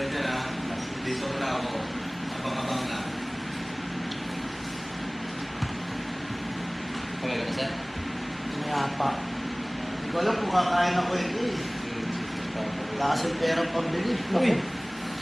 muna dyan ha. Dito muna ako. Abang-abang na. Okay ka na, sir? Kaya pa. Hindi ko alam kung kakain ako hindi. Wala kasi pera pambili. Uy,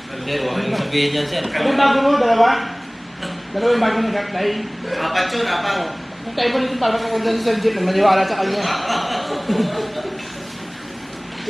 Hindi, huwag kang sabihin yan, sir. ano yung bago mo? Dalawa? Dalawa yung bago nag-apply? Apat yun, apat. Kung tayo pa nito, parang dyan sa Sir Jeep, maniwala sa kanya.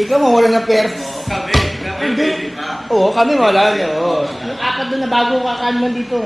Ikaw mawala ng pera. Oo, kami. Kami, Hindi. Oo, kami wala. Oo. Yung apat doon na bago kakain man dito.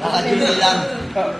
Kakadili lang. Uh,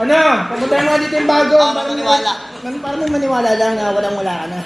ano? Papunta nga dito yung bago. Ah, maniwala. Man, para mo maniwala lang na walang wala ka na.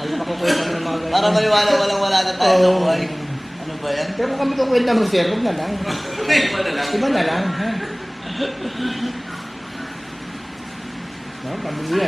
Alam mo kukwenta mo ng mga ganyan. Para maliwala walang wala na tayo sa Oo. buhay. Ano ba yan? Pero kung kami kukwenta mo, sir, huwag na lang. May iba na lang. Iba na lang, ha? No, pabili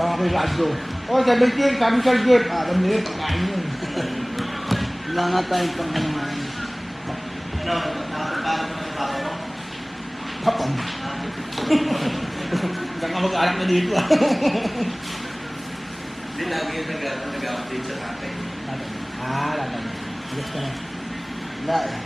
Abang ako yung radyo. Oh, 17, kami Sir Jeff. Ah, alam niyo yun, pagkain yun. Wala nga tayong pang ano nga. Ano, nakapagpano mo ng papa mo? Kapam. Hanggang ka mag-alak na dito, ah. Hindi lagi yung nag- nag-update sa tatay. Ah, lala na. Yes ka na. Wala eh.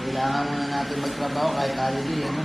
Kailangan muna natin magtrabaho kahit holiday, ano?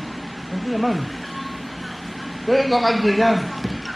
Hindi naman. Pero ikaw kanina.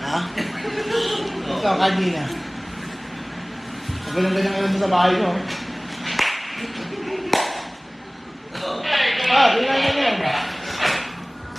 Ha? Ikaw kanina. Ganyan-ganyan ka lang sa bahay mo. Ah, ganyan ganyan.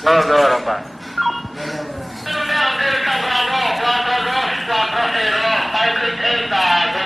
Oo, gawin pa.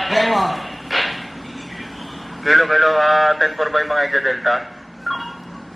Kaya mo, Kilo, kilo, ah, 10 4 ba yung mga Eja Delta?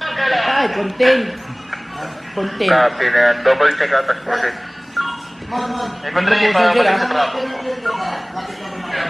Ay, content. Content. Copy na yan. Double check out as proceed. May bandri pa balik sa traffic.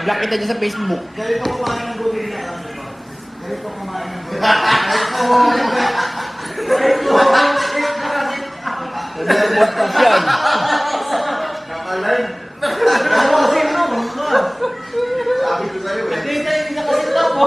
Block kita dyan sa Facebook. Ganito kumain ng gulay na alam mo. Ganito kumain ng gulay. Nag-report pa siya. Sabi ko sa'yo eh. Hindi tayo hindi kasi tapo.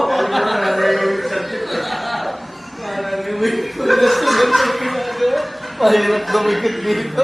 Mahirap dumikit dito.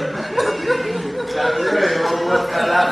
Sabi ko eh, mabuhat ka lang.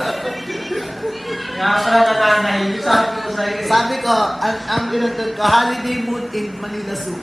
Sabi ko, ang, ang inunod ko, holiday mood in Manila Zoo.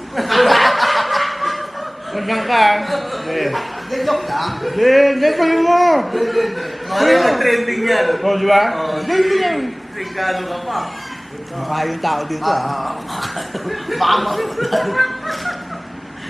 Magyan ka. Hindi. Hindi, joke lang. Hindi, hindi ko yun mo. Ano yung trending yan? O, di ba? Oo. Hindi, hindi yan. Tingkado ka pa. Mukha yung tao dito. ah. Ah, baka ma-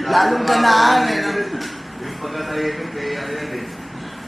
Lalong ganaan eh. Yung pagkatahimik kay ano yan eh.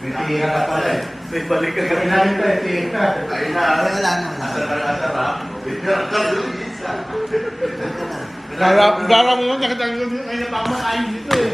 May tira ka pala eh. May balik ka Kailangan kanina. tayo, tira. Ay na. Wala, na, wala. Doon isa. Wala na. Dala, dala mo ko yun, ay napapakain dito eh.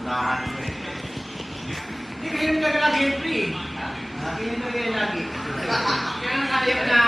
Unahan mo eh. Hindi kayo yung nagalagi yung free. Lagi yung nagalagi lagi. Kaya nakaliyak na...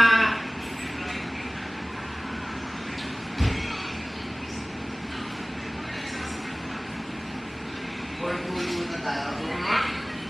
Work mood muna tayo.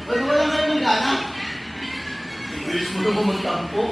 Wala wala kayo ng gana. Bilis mo naman magtampo.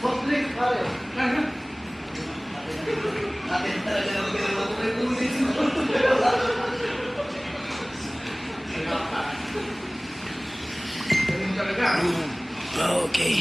Soft drink, pare. Natin talaga lang ginawa ko kay Pulis. Ganun talaga. Okay.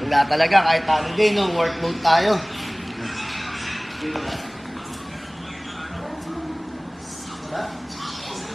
Wala talaga kahit holiday, no? Work mode tayo.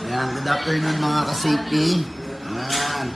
Ayan, good afternoon mga ka-safety. Ayan.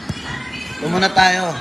Ito muna tayo.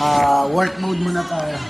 Ah, work mode muna tayo.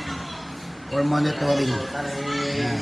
For monitoring. Ayan.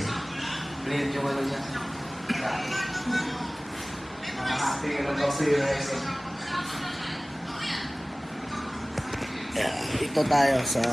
Ayan, Ito tayo sa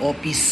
office.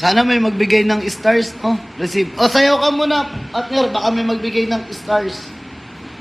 Sana may magbigay ng stars, no? Receive. O, sayaw ka muna, partner. Baka may magbigay ng stars.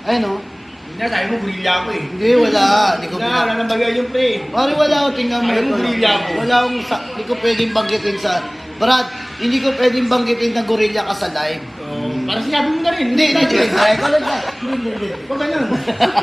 Ayun, no? Hindi na, sabi mo, gorilla ako eh. Hindi, wala. Hindi ko Wala, wala nang bagay yung pre. Pare, wala ako. Tingnan mo. Ayaw mo gorilla ako. Wala akong, sa- hindi ko pwedeng banggitin sa... Brad, hindi ko pwedeng banggitin na gorilla ka sa live. Oo. Parang sinabi mo na rin. Hindi, hindi, hindi. Ay, lang yan. Hindi. Huwag ganun.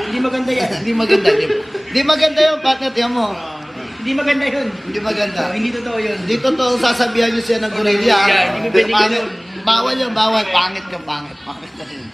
Hindi maganda yan. Hindi maganda. Hindi, hindi maganda yung partner. Tiyan mo. Ah, Hindi maganda yun. Hindi maganda. Ah, Hindi totoo yun. Hindi totoo sasabihan niyo siya ng gorilla. Yeah, hindi ko pwede Pangit. ganun. Bawal yung bawal. Pangit ka, pangit. Pangit ka rin.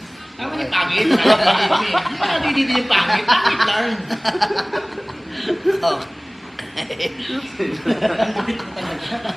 Tama ni pangit. Parang dito yung pangit. Pangit lang. Oh.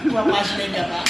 Mapaslan niya pa.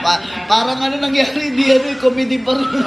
Pa parang ano nangyari, hindi ano, eh, comedy pa rin.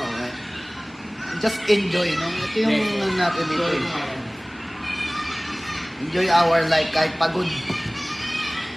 okay. Just enjoy, no? Ito yung ano natin dito. Enjoy our life kahit pagod.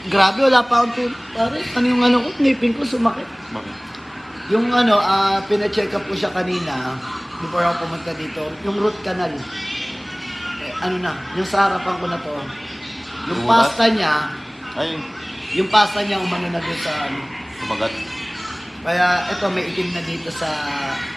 Grabe, wala pa akong tulog. Pare, ano yung ano ko, ngipin ko sumakit. Bakit? Yung ano, ah pina-check up ko siya kanina, before ako pumunta dito, yung root canal. Eh, ano na, yung sa harapan ko na to. Yung Lumubat? pasta niya, Ay, yung pasta niya umano na doon sa ano. kumagat. Kaya ito may itim na dito sa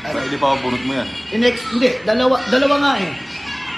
ano. Hindi pa ako bunot mo yan? Inex, hindi, dalawa, dalawa nga eh.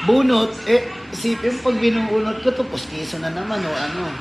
Bunot, eh, isipin pag binuunot ko to, pustiso na naman o ano.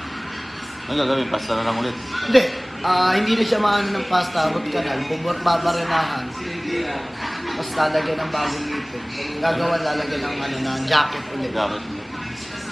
Ano gagawin? Pasta na lang ulit. Hindi, ah hindi na siya maano ng pasta, root canal, bubor, babarinahan. Tapos lalagyan ng bagong ngipin. Gagawa lalagyan ng ano, ng jacket ulit. Gamit.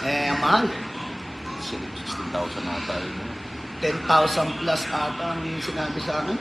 Eh, ang mahal. Shit, 16,000 na tayo. 10,000 plus ata ang sinabi sa akin.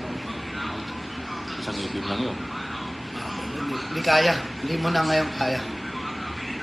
Isang ipin lang yun. Hindi, hindi kaya. Hindi mo na ngayon kaya.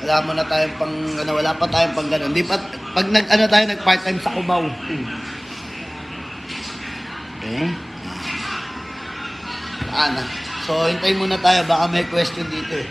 Wala mo na tayong pang, ano, wala pa tayong pang gano'n. Hindi pa, pag nag, ano tayo, nag part-time sa Cubao. Okay. Saan na? So, hintayin muna tayo. Baka may question dito eh.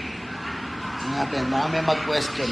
Tingnan natin, baka may mag-question.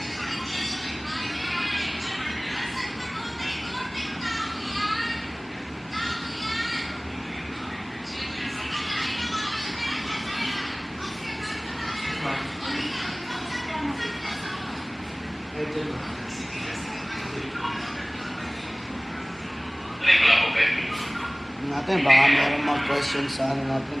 Natin, baka meron mag-question sa ano natin.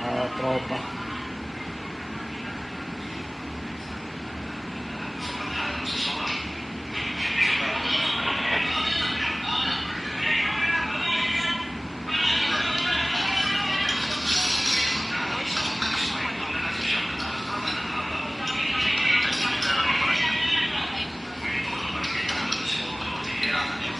Ah, tropa.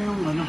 Nasaan yung ano?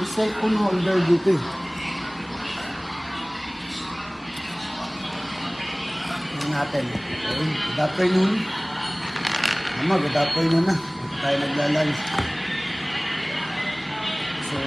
Yung cellphone holder dito eh. Tingnan natin. Okay, good afternoon. Mama, good afternoon na. Dito tayo naglalunch. So,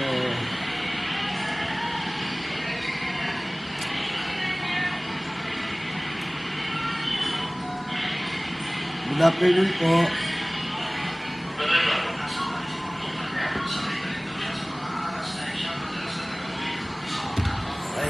good afternoon po.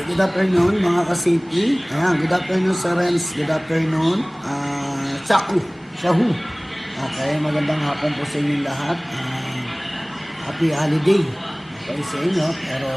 Good afternoon mga ka-city. Ayan, good afternoon Sir Renz. Good afternoon. Ah, Chaku. Shahu. Okay, magandang hapon po sa inyong lahat. Ah, happy holiday. Okay sa inyo, pero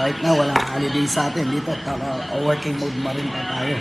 kahit na walang holiday sa atin dito, tara, working mode ma rin pa tayo.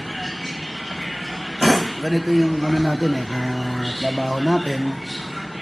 Ganito yung ano natin eh, ah, trabaho natin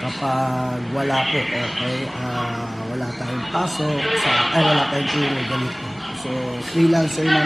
kapag wala po, okay, ah, wala tayong pasok, sa, ay wala tayong turo, ganito. So, freelancer na,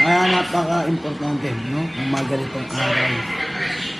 kaya napaka-importante, no? Ang mga ganitong araw.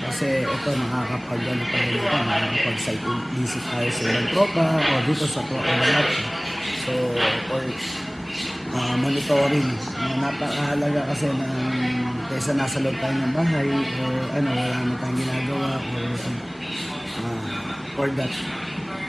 Kasi ito, nakakapag, ano pa rin ito, nakakapag-site visit tayo sa ilang tropa o dito sa tropa lahat. So, for ah, monitoring. Uh, napakahalaga kasi na kaysa nasa loob tayo ng bahay o ano, wala naman tayong ginagawa o uh, for that.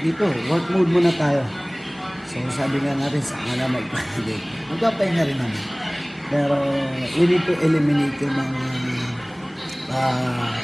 Dito, work mode muna tayo. So sabi nga natin sa kanila magpahinga. Magpapahinga rin naman. Pero we need to eliminate yung mga uh,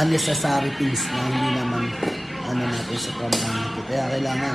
unnecessary things na hindi naman ano natin sa trabaho natin. Kaya kailangan,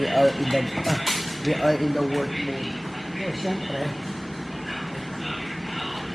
we are in the, ah, we are in the work mode. So, siyempre,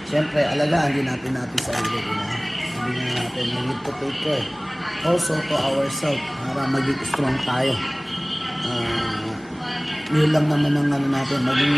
siyempre, alagaan din natin natin sarili. Diba? sabi nga natin, we need to take care. Also to ourselves, para maging strong tayo. Ah, yun lang naman ang ano natin, maging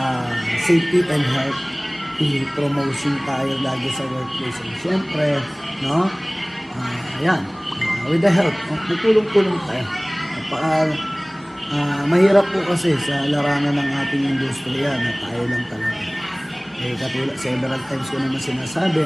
ah, safety and health i-promotion tayo lagi sa workplace. And syempre, no? Ah, yan. Ah, with the help, magtulong-tulong tayo. Napaka, ah, mahirap po kasi sa larangan ng ating industriya na tayo lang talaga. Eh, katulad, several times ko naman sinasabi,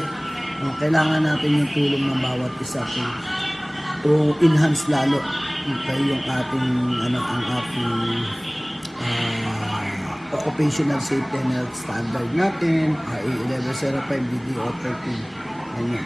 ah, kailangan natin yung tulong ng bawat isa to, to enhance lalo okay, yung ating, ano, ang ating ah, occupational safety and health standard natin, IE 1105, DDO 13, ganyan.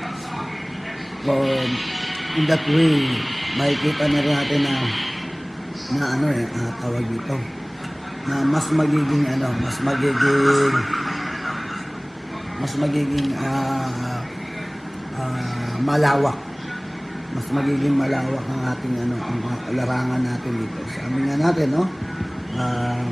Um, in that way, makikita na natin na na ano eh, ah, tawag dito, na mas magiging ano, mas magiging mas magiging ah, ah, malawak mas magiging malawak ang ating ano ang larangan natin dito. Sabi nga natin no, um,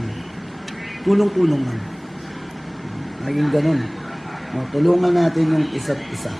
tulong-tulong lang. Laging ganun. No, tulungan natin yung isa't isa.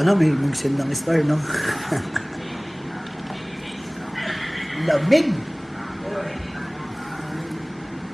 Sana may mag-send ng star, no? Lamig!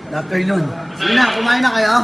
Good afternoon. Sige na, kumain na kayo.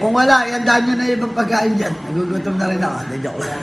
Kung wala, iandaan nyo na ibang pagkain dyan. Nagugutom na rin ako. Hindi, joke lang.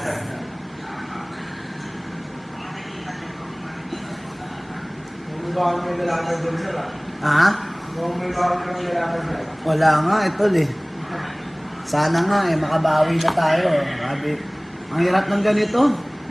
Ah? Ha? Wala nga, ito eh. Sana nga eh, makabawi na tayo. Sabi, ang hirap ng ganito.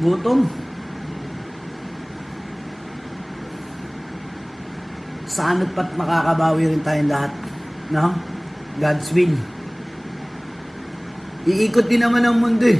Gutom. Sana pat makakabawi rin tayong lahat. No? God's will. Iikot din naman ang mundo eh.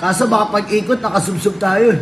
Kaso baka pag-ikot, nakasubsob tayo eh.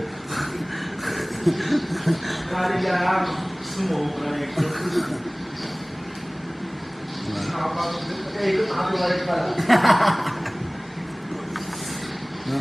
Kali lang, sumo, correct. Nakapag-ikot, nakapag-ikot pala. No?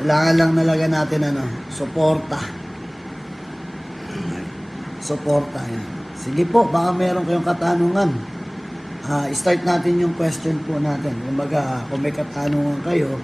Kailangan lang nalaga natin ano, suporta. Suporta yan. Sige po, baka meron kayong katanungan. Ah, start natin yung question po natin. Kumbaga, kung may katanungan kayo,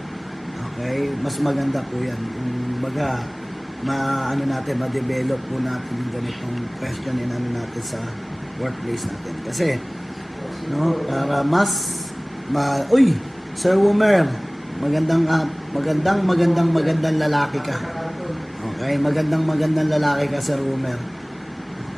okay, mas maganda po yan. Kumbaga, ma ano natin, ma-develop po natin yung ganitong question in ano natin sa workplace natin. Kasi, no, para mas ma Uy, Sir Wumer, magandang ah, magandang magandang magandang lalaki ka. Okay, magandang magandang lalaki ka Sir Wumer.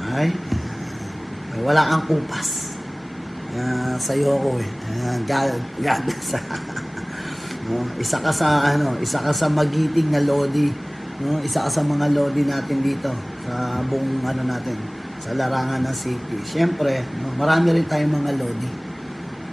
Okay? Ah, wala kang kupas. Uh, sa'yo ako eh. Uh, God, God no? Isa ka sa ano, isa ka sa magiting na lodi, no? Isa ka sa mga lodi natin dito sa buong ano natin, sa larangan ng city. Siyempre, no, marami rin tayong mga lodi.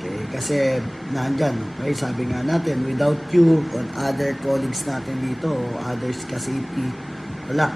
Okay, kasi nandyan, okay, sabi nga natin, without you or other colleagues natin dito o others ka safety, wala.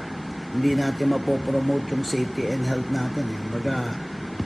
Hindi natin mapopromote yung safety and health natin. Eh. Baga,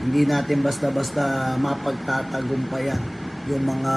hindi natin basta-basta mapagtatagumpayan yung mga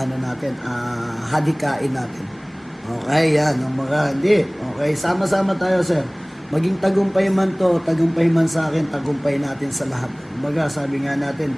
ano natin, ah, hadikain natin. Okay, yan, yung mga, hindi. Okay, sama-sama tayo, sir. Maging tagumpay man to, tagumpay man sa akin, tagumpay natin sa lahat. Kumbaga, sabi nga natin,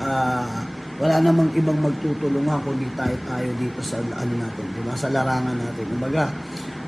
ah, wala namang ibang magtutulungan kundi tayo tayo dito sa ano natin, di ba? Sa larangan natin. Kumbaga,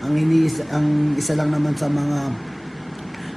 ang iniisa, ang isa lang naman sa mga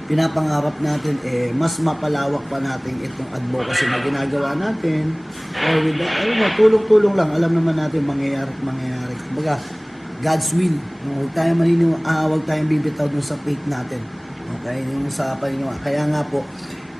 pinapangarap natin eh mas mapalawak pa natin itong advocacy na ginagawa natin or with that, ayun tulong-tulong lang alam naman natin mangyayari mangyayari kumbaga God's will. No, huwag tayong maniniwa ah, huwag tayong bibitaw dun sa faith natin. Okay yung sa paniniwa kaya nga po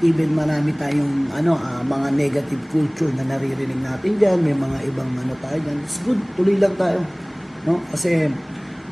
even marami tayong ano ah, mga negative culture na naririnig natin diyan may mga ibang ano tayo diyan it's good tuloy lang tayo. No? Kasi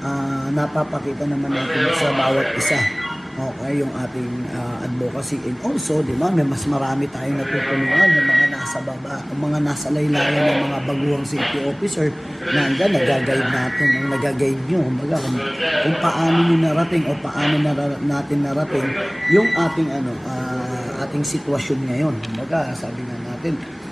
ah, napapakita naman natin sa bawat isa okay yung ating ah, advocacy and also di ba may mas marami tayong natutulungan yung mga nasa baba mga nasa laylayan ng mga baguhang city officer na andyan nagaguide natin ang nagaguide nyo kumbaga kung, kung paano nyo narating o paano nara- natin narating yung ating ano ah, ating sitwasyon ngayon kumbaga sabi nga natin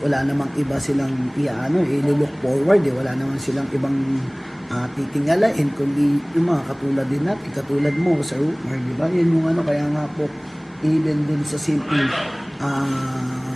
wala namang iba silang iano, i-look forward eh. Wala namang silang ibang uh, titingalain kundi yung mga katulad din natin, katulad mo, Sir Umar, di ba? Yan yung ano, kaya nga po, even din sa simple, ah,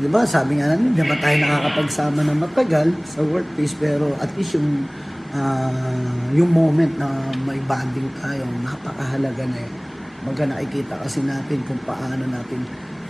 di ba, sabi nga natin, di ba tayo nakakapagsama na matagal sa workplace, pero at least yung, ah, yung moment na may bonding tayo, napakahalaga na yun. Baga nakikita kasi natin kung paano natin,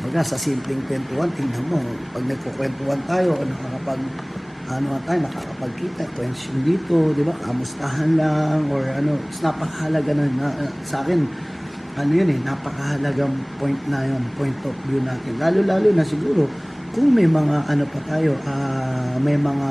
baga sa simpleng kwentuhan, tingnan mo, pag nagkukwentuhan tayo, nakakapag, ano tayo, nakakapagkita, question dito, di ba, kamustahan lang, or ano, it's napakahalaga na, na sa akin, ano yun eh, napakahalagang point na yun, point of view natin. Lalo-lalo na siguro, kung may mga ano pa tayo, ah, may mga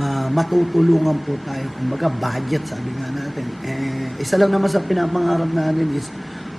ah, matutulungan po tayo, kumbaga budget, sabi nga natin. Eh, isa lang naman sa pinapangarap natin is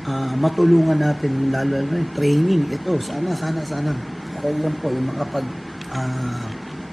ah, matulungan natin, lalo na training. Ito, sana, sana, sana. Okay lang po, yung makapag, ah,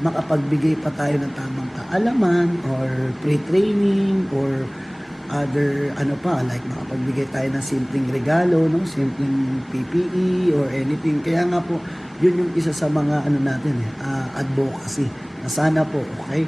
makapagbigay pa tayo ng tamang kaalaman or pre-training or other ano pa like makapagbigay tayo ng simpleng regalo no? Simpleng PPE or anything. Kaya nga po yun yung isa sa mga ano natin eh ah, advocacy na sana po okay?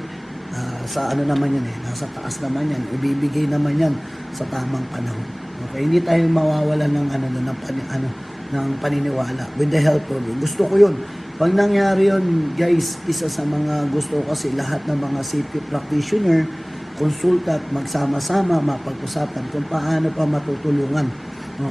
Ah, sa ano naman yan eh nasa taas naman yan ibibigay naman yan sa tamang panahon. Okay hindi tayo mawawalan ng ano ng pan- ano ng paniniwala. With the help of you gusto ko yun pag nangyari yun guys isa sa mga gusto ko kasi lahat ng mga safety practitioner konsulta at magsama-sama, mapag-usapan kung paano pa matutulungan.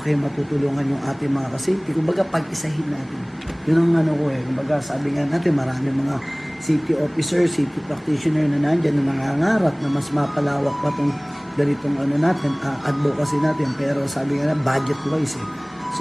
Okay, matutulungan yung ating mga kasafety. Kumbaga, pag-isahin natin. Yun ang ano ko eh. Kumbaga, sabi nga natin, marami mga safety officer, safety practitioner na nandyan na nangangarap na mas mapalawak pa tong ganitong ano natin, ah, advocacy natin. Pero sabi nga na, budget-wise eh.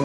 So,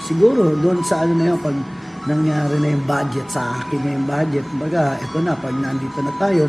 siguro, doon sa ano na yun, pag nangyari na yung budget, sa akin na yung budget, kumbaga, ito na, pag nandito na tayo,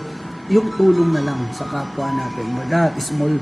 yung tulong na lang sa kapwa natin. Baga, small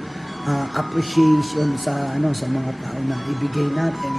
ah, appreciation sa ano sa mga tao na ibigay natin.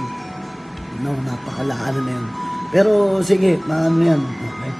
No, napakalaano na yun. Pero sige, ano yan, okay.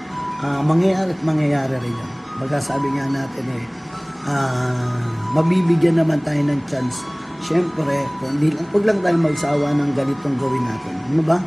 Ah, mangyayari at mangyayari rin yan. Baga sabi nga natin eh, ah, mabibigyan naman tayo ng chance. Siyempre, kung hindi lang, huwag lang tayo magsawa ng ganitong gawin natin. Ano ba?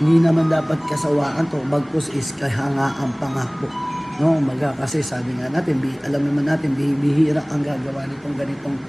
Hindi naman dapat kasawaan to, bagkus is kahangaan pangako. No, maga kasi sabi nga natin, bi, alam naman natin, bi- bihira ang gagawa nitong ganitong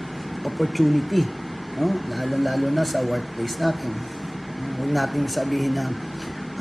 opportunity. No? Lalo-lalo na sa workplace natin. Huwag nating sabihin na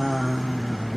ah,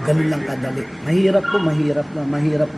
ganun lang kadali. Mahirap po, mahirap na, mahirap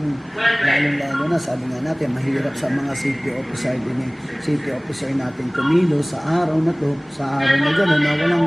lalo-lalo na, sabi nga natin, mahirap sa mga safety officer din eh, safety officer natin kumilo sa araw na to, sa araw na gano'n, na walang,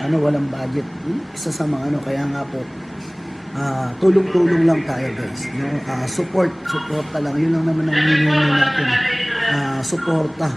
ano, walang budget. Isa sa mga ano, kaya nga po, ah, tulong-tulong lang tayo guys. No? Ah, support, suporta lang. Yun lang naman ang hinihingi natin. Ah, suporta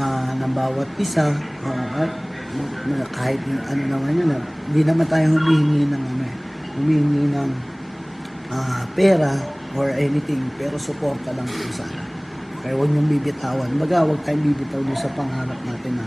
ah, ng bawat isa. ah, at kahit ano naman yun, hindi naman tayo humihingi ng ano eh, humihingi ng ah, pera or anything, pero suporta lang po sana. Kaya huwag niyong bibitawan. Baga, huwag tayong bibitaw doon sa pangarap natin na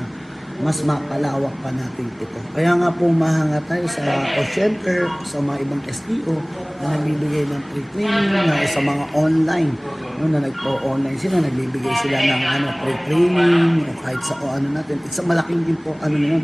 mas mapalawak pa natin ito. Kaya nga po mahanga tayo sa call center, sa mga ibang STO na nagbibigay ng free training, na sa mga online, no, na nagpo-online sila, nagbibigay sila ng ano, free training, o kahit sa o ano natin. It's a malaking din po, ano na yun,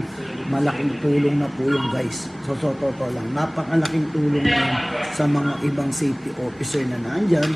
malaking tulong na po yung guys. So, so, totoo lang, napakalaking tulong na sa mga ibang safety officer na nandyan,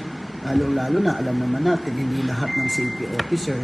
lalo-lalo na, alam naman natin, hindi lahat ng safety officer,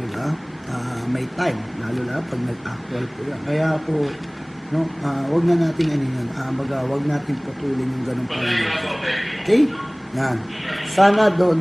di ba, ah, may time, lalo na pag nag-actual po yan. Kaya po, no, ah, wag na nating ano yun, ah, baga, wag nating putulin yung ganung pangyayari. Okay? Yan. Sana doon,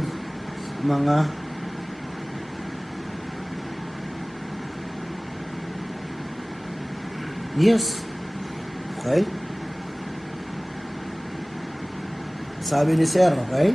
mga Yes. Okay? Sabi ni Sir, okay?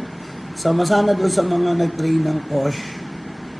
Sama sana doon sa mga nag-train ng coach,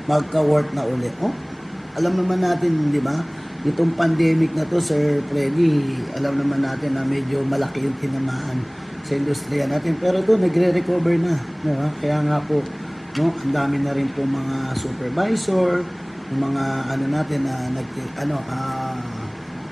magka-work na uli. Oh, alam naman natin, di ba? Itong pandemic na to, Sir Freddy, alam naman natin na medyo malaki yung tinamaan sa industriya natin. Pero doon, nagre-recover na. Di ba? Kaya nga po, no, ang dami na rin po mga supervisor, yung mga ano natin na nag, ano, ah,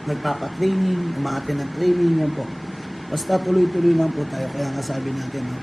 nagpapa-training, umaatin ng training, yan po. Basta tuloy-tuloy lang po tayo. Kaya nga sabi natin, no,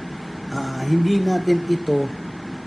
ah, hindi natin ito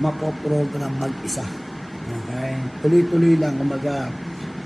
mapoprogram mag-isa. Okay? Tuloy-tuloy lang, kumbaga,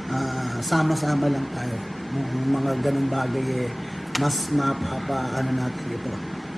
ah, sama-sama lang tayo. Yung mga ganung bagay eh, mas mapapa, ano natin ito,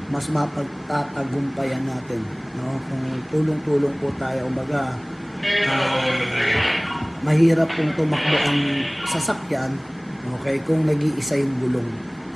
mas mapagtatagumpayan natin. No? Kung tulong-tulong po tayo, kumbaga, ah, mahirap pong tumakbo ang sasakyan, okay, kung nag-iisa yung gulong.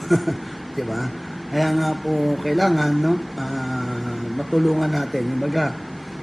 Di ba? Kaya nga po, kailangan, no, ah, matulungan natin. Kumbaga,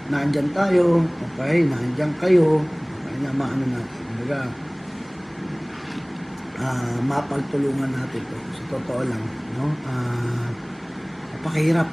naandyan tayo, okay, naandyan kayo, okay, na maano natin. Kumbaga, ah, mapagtulungan natin to. Sa totoo lang, no? Ah, napakahirap.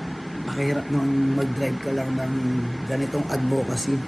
Napakahirap nung mag-drive ka lang ng ganitong advocacy.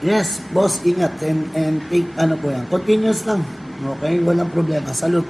Yes, boss, ingat and, and take ano po yan. Continuous lang. Okay, walang problema. Salute.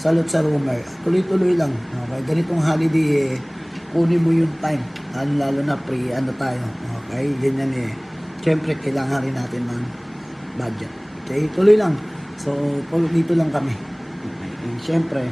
Salute sa rumor. Tuloy-tuloy lang. Okay, ganitong holiday eh, kunin mo yung time. Lalo, lalo na pre, ano tayo. Okay, ganyan eh. Siyempre, kailangan rin natin ng budget. Okay, tuloy lang. So, dito lang kami. Okay, and siyempre,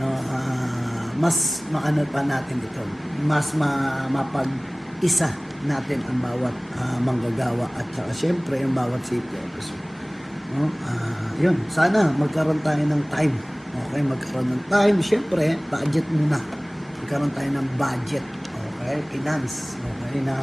no, ah, mas maano pa natin ito. Mas ma, mapag-isa natin ang bawat ah, manggagawa at saka siyempre yung bawat safety officer. No? Ah, yun, sana magkaroon tayo ng time. Okay, magkaroon ng time. Siyempre, budget muna. Magkaroon tayo ng budget. Okay, finance. Okay, na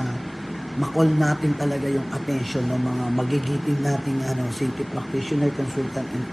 makol natin talaga yung attention ng mga magigiting nating ano, safety practitioner, consultant, and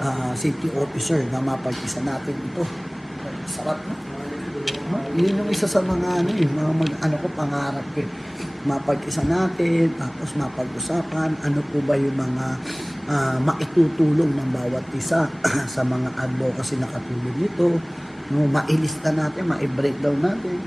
ah, safety officer na mapag-isa natin ito. Sarap, no? No? Yun yung isa sa mga ano eh, mga mag, ano ko pangarap ko eh. Mapag-isa natin, tapos mapag-usapan, ano po ba yung mga ah, maitutulong ng bawat isa sa mga advocacy na katulad nito. No, mailista natin, ma-breakdown natin.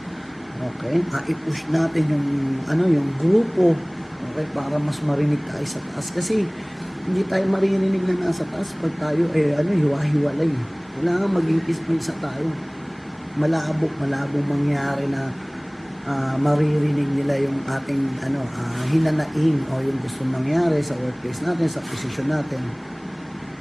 Okay, ma-push natin yung ano yung grupo. Okay, para mas marinig tayo sa taas kasi hindi tayo maririnig na nasa taas pag tayo eh ano hiwa-hiwalay. Kailangan maging isa tayo malabo, malabong mangyari na ah, maririnig nila yung ating ano ah, hinanaing o yung gusto mangyari sa workplace natin, sa posisyon natin.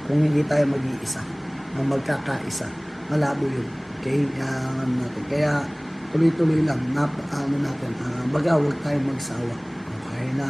Kung hindi tayo mag-iisa, o magkakaisa, malabo yun. Okay? Yan natin. Kaya tuloy-tuloy lang, nap, ano natin, ah, baga huwag tayong magsawa. Okay? Na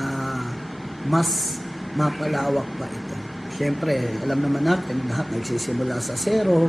mas mapalawak pa ito. Siyempre, alam naman natin, lahat nagsisimula sa zero,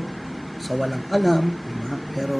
sa walang alam? Pero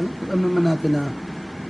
alam, naman natin na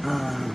ah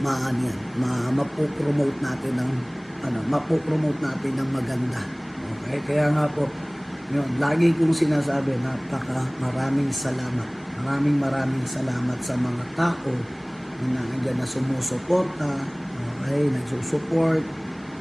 maano yan, ma, mapopromote natin ng ano, mapopromote natin ng maganda. Okay? Kaya nga po, yun, lagi kong sinasabi, napaka maraming salamat. Maraming maraming salamat sa mga tao na nandiyan na sumusuporta, okay, nagsusupport,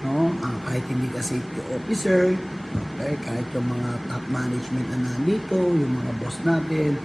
no? Ah, kahit hindi ka safety officer, okay, kahit yung mga top management na nandito, yung mga boss natin,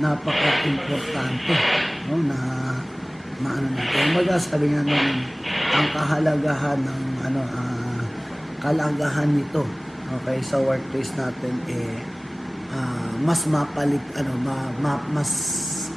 napaka-importante, no, na maano natin. Kumbaga, sabi nga nung ang kahalagahan ng ano, ah, kalagahan nito, okay, sa workplace natin, eh, ah, mas mapalit, ano, ma, ma- mas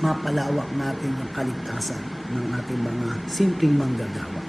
mapalawak natin yung kaligtasan ng ating mga simpleng manggagawa.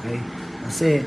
Okay? Kasi,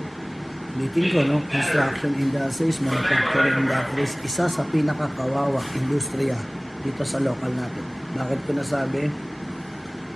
ulitin ko, no, construction industries, manufacturing industries, isa sa pinakakawawak industriya dito sa local natin. Bakit ko nasabi?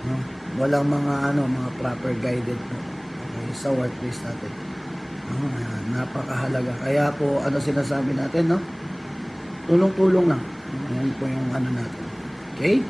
No? Walang mga ano, mga proper guided po. Okay, sa workplace natin. No, ayan, napakahalaga. Kaya po, ano sinasabi natin, no? Tulong-tulong lang. Ayan po yung ano natin. Okay?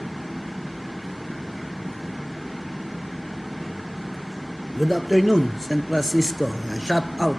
Good afternoon, San Francisco. Shout out.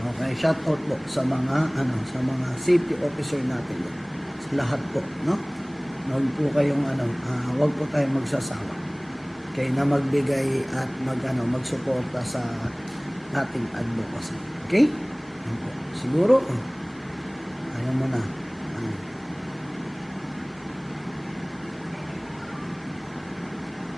Okay, shout out po sa mga ano, sa mga safety officer natin. Sa lahat po, no? Huwag po kayong ano, ah, huwag po tayong magsasawa. Okay, na magbigay at mag ano, magsuporta sa ating advocacy. Okay? Siguro, ayaw mo na. Ano.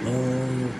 Okay, ayan pa.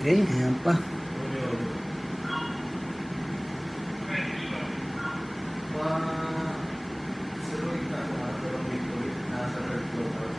Ah, si Roy na sa dalawang dito, nasa third floor,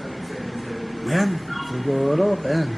sa 770. Ayan, siguro, ayan.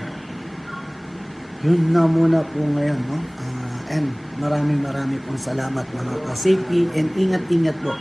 Yun na muna po ngayon, no? Ah, and maraming maraming pong salamat mga ka-safety and ingat-ingat po.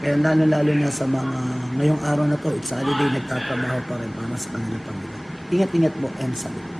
Kaya lalo-lalo na sa mga ngayong araw na to, it's holiday, nagtatrabaho pa rin para sa kanilang pamilya. Ingat-ingat po and salut.